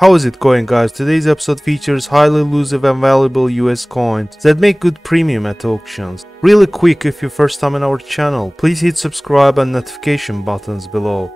How is it going guys? Today's episode features highly elusive and valuable US coins that make good premium at auctions. Really quick if you're first time on our channel, please hit subscribe and notification buttons below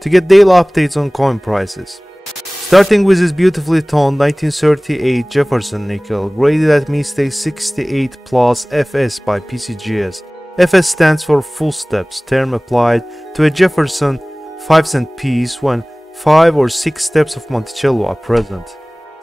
to get daily updates on coin prices. Starting with this beautifully toned 1938 Jefferson nickel graded at mint state 68 plus FS by PCGS. FS stands for full steps, term applied to a Jefferson 5 cent piece when 5 or 6 steps of Monticello are present.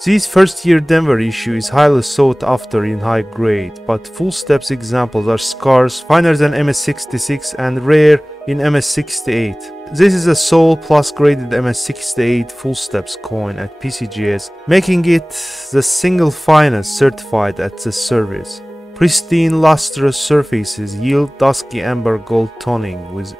This first year Denver issue is highly sought after in high grade, but full steps examples are scarce, finer than MS66 and rare in MS68. This is a sole Plus graded MS68 full steps coin at PCGS, making it the single finest certified at the service. Pristine lustrous surfaces yield dusky amber gold toning with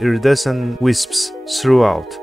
iridescent wisps throughout.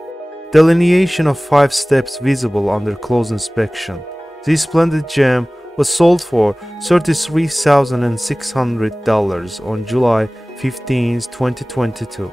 Delineation of 5 steps visible under close inspection. This splendid gem was sold for $33,600 on July 15, 2022.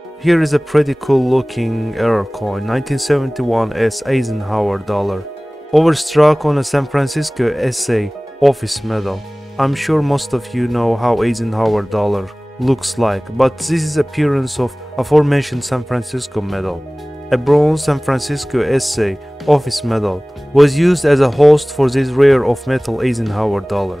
Here is a pretty cool looking error coin, 1971 S Eisenhower dollar, overstruck on a San Francisco Assay Office medal. I'm sure most of you know how Eisenhower dollar looks like, but this is appearance of aforementioned San Francisco medal. A bronze San Francisco Assay Office medal was used as a host for this rare off-metal Eisenhower dollar.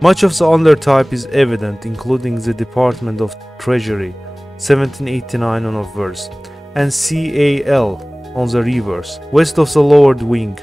Much of the undertype is evident including the Department of Treasury 1789 on obverse and CAL on the reverse, west of the lowered wing.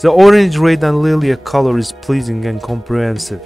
The orange, red and lilac color is pleasing and comprehensive.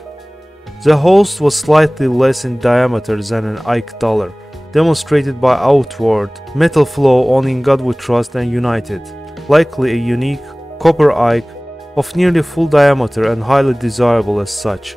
The host was slightly less in diameter than an Ike dollar, demonstrated by outward metal flow on In God We Trust and United, likely a unique copper Ike of nearly full diameter and highly desirable as such.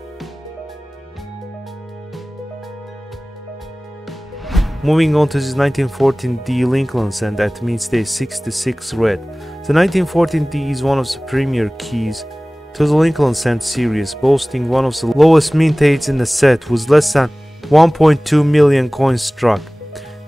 Moving on to this 1914D Lincoln cent at mint state 66 red. The 1914D is one of the premier keys to the Lincoln cent series, boasting one of the lowest mint rates in the set with less than 1.2 million coins struck.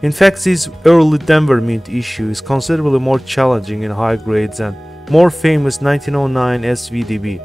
In fact, this early Denver Mint issue is considerably more challenging in high grades than more famous 1909 SVDB.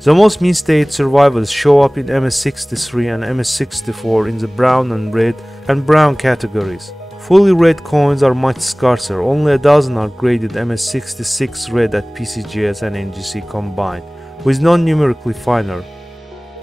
The most mint state survivors show up in MS63 and MS64 in the brown and red and brown categories. Fully red coins are much scarcer, only a dozen are graded MS66 red at PCGS and NGC combined, with non-numerically finer.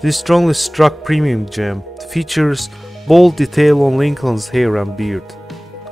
This strongly struck premium gem features bold detail on Lincoln's hair and beard.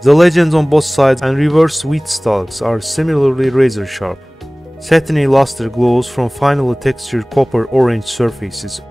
The legends on both sides and reverse wheat stalks are similarly razor sharp. Satiny luster glows from finely textured copper orange surfaces.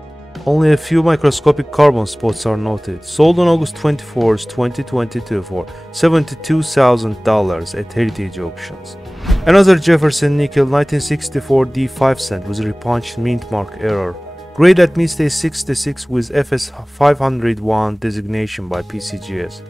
Only a few microscopic carbon spots are noted. Sold on August 24, 2022 for $72,000 at Heritage Auctions. Another Jefferson Nickel 1964 D5 cent was repunched mint mark error. Grade at mint state 66 with FS 501 designation by PCGS.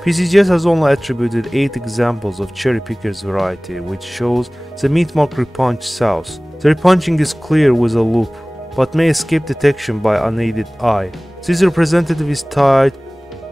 PCGS has only attributed 8 examples of cherry pickers variety, which shows the mint mark repunch south. The repunching is clear with a loop, but may escape detection by unaided eye. This representative is tied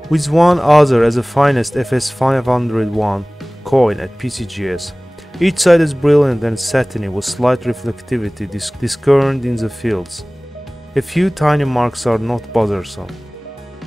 with one other as the finest FS 501 coin at PCGS. Each side is brilliant and satiny with slight reflectivity dis discerned in the fields. A few tiny marks are not bothersome.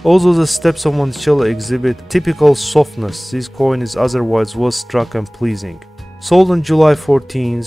Although the steps of Monticello exhibit typical softness, this coin is otherwise well struck and pleasing. Sold on July 14,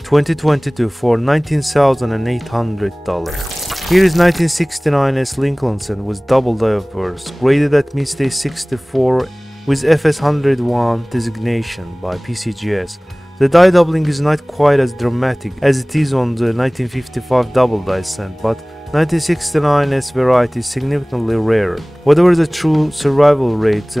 2022 for $19,800. Here is 1969's Lincoln cent with double die obverse, graded at mint state 64 with FS 101 designation by PCGS. The die doubling is not quite as dramatic as it is on the 1955 double die cent, but 1969's variety is significantly rarer. Whatever the true survival rate, the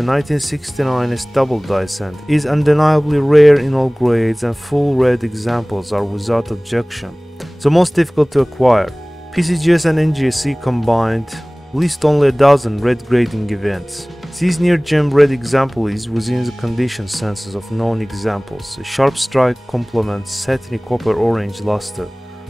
1969's double die cent is undeniably rare in all grades and full red examples are without objection. The most difficult to acquire. PCGS and NGC combined list only a dozen red grading events. This near gem red example is within the condition census of known examples. A sharp strike complements satiny copper orange luster,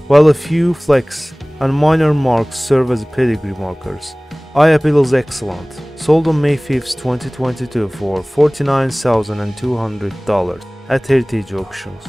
while a few flecks and minor marks serve as pedigree markers. Eye appeal is excellent. Sold on May 5, 2022 for $49,200 at Heritage Auctions.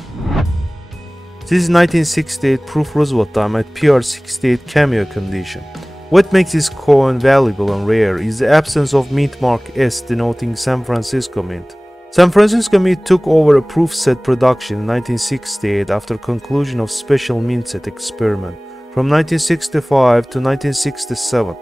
This is 1968 proof Roosevelt dime at PR68 cameo condition. What makes this coin valuable and rare is the absence of mint mark S denoting San Francisco Mint. San Francisco Mint took over a proof set production in 1968 after conclusion of special mint set experiment from 1965 to 1967.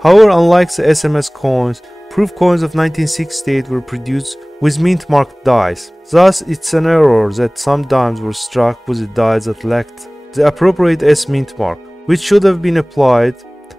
However, unlike the SMS coins, proof coins of 1968 were produced with mint marked dies. Thus, it's an error that some dimes were struck with the dies that lacked the appropriate S mint mark, which should have been applied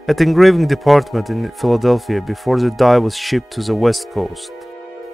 at the engraving department in Philadelphia before the die was shipped to the West Coast.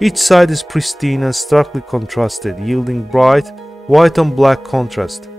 Each side is pristine and starkly contrasted, yielding bright white on black contrast.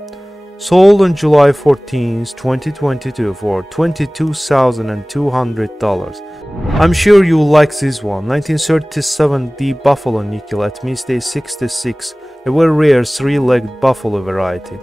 Sold on July 14, 2022 for $22,200. I'm sure you'll like this one, 1937D Buffalo Nickel at mint state 66, a very rare three-legged buffalo variety.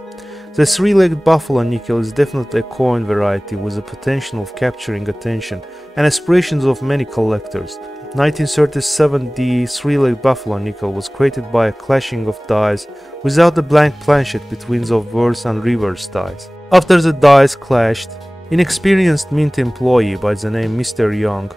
The three-legged buffalo nickel is definitely a coin variety with the potential of capturing attention and aspirations of many collectors. 1937D three-legged buffalo nickel was created by a clashing of dies without the blank planchet between the obverse and reverse dies. After the dies clashed, inexperienced mint employee by the name Mr. Young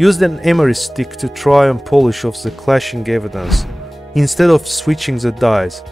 used an emery stick to try and polish off the clashing evidence instead of switching the dies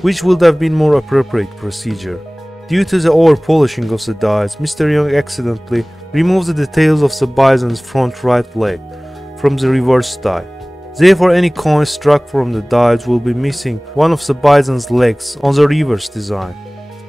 which would have been more appropriate procedure. Due to the over-polishing of the dies, Mr. Young accidentally removed the details of the bison's front right leg from the reverse die. Therefore, any coin struck from the dies will be missing one of the bison's legs on the reverse design.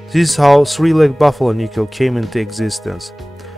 This is how three-leg buffalo nickel came into existence.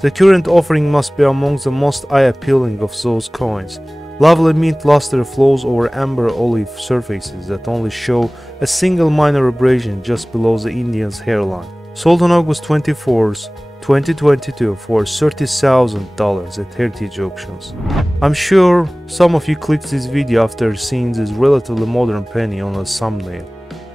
The current offering must be among the most eye-appealing of those coins, Lovely mint luster flows over amber olive surfaces that only show a single minor abrasion just below the Indian's hairline. Sold on August 24, 2022 for $30,000 at Heritage Auctions. I'm sure some of you clicked this video after seeing this relatively modern penny on a thumbnail.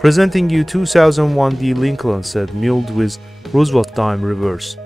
Presenting you 2001D Lincoln cent muled with Roosevelt dime reverse.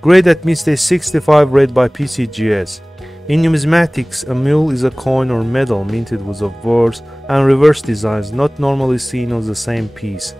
Grade at mint state 65 red by PCGS. In numismatics, a mule is a coin or medal minted with obverse and reverse designs not normally seen on the same piece.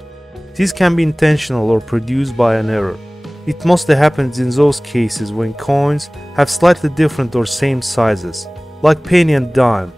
This can be intentional or produced by an error. It mostly happens in those cases when coins have slightly different or same sizes, like penny and dime.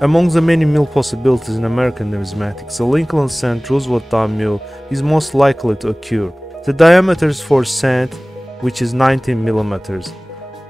Among the many mule possibilities in American numismatics, the Lincoln cent Roosevelt dime mule is most likely to occur. The diameters for cent, which is 19 millimeters,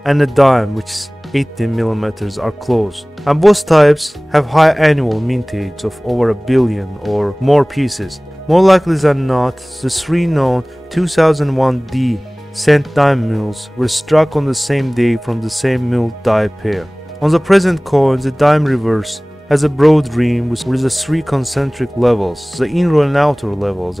and a dime, which is 18mm are close, and both types have high annual mintage of over a billion or more pieces. More likely than not, the three known 2001D cent dime mules were struck on the same day from the same mule die pair. On the present coin, the dime reverse has a broad rim with the three concentric levels. The inner and outer levels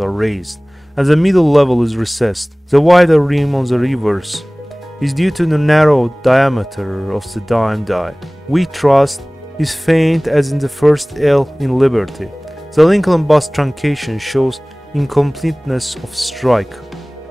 are raised, and the middle level is recessed. The wider rim on the reverse is due to the narrow diameter of the dime die. We trust is faint as in the first L in Liberty. The Lincoln bust truncation shows incompleteness of strike.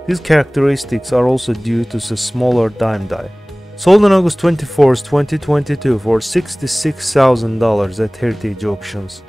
These characteristics are also due to the smaller dime die. Sold on August 24, 2022 for $66,000 at Heritage Auctions.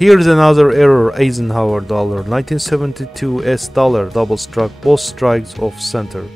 Here's another error Eisenhower dollar 1972 S dollar double struck both strikes off center.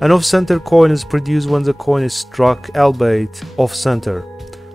An off center coin is produced when the coin is struck albeit off center.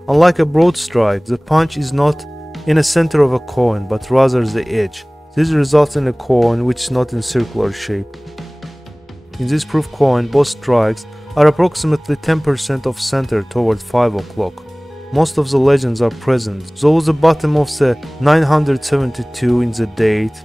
Unlike a broad strike, the punch is not in the center of a coin but rather the edge. This results in a coin which is not in circular shape. In this proof coin, both strikes are approximately 10% off center toward 5 o'clock most of the legends are present, though the bottom of the 972 in the date,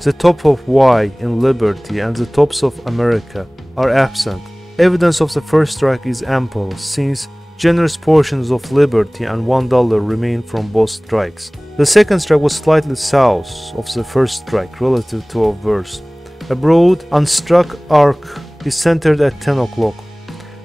the top of Y in Liberty and the tops of America are absent. Evidence of the first strike is ample, since generous portions of Liberty and $1 remain from both strikes. The second strike was slightly south of the first strike relative to obverse. A broad, unstruck arc is centered at 10 o'clock.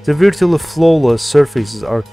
The virtually flawless surfaces are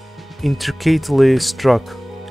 intricately struck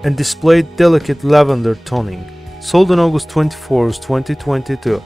and displayed delicate lavender toning. Sold on August 24, 2022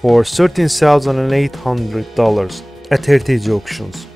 for $13,800 at Heritage Auctions.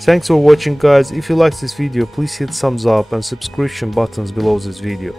Thanks for watching guys, if you liked this video please hit thumbs up and subscription buttons below this video.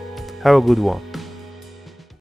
Have a good one.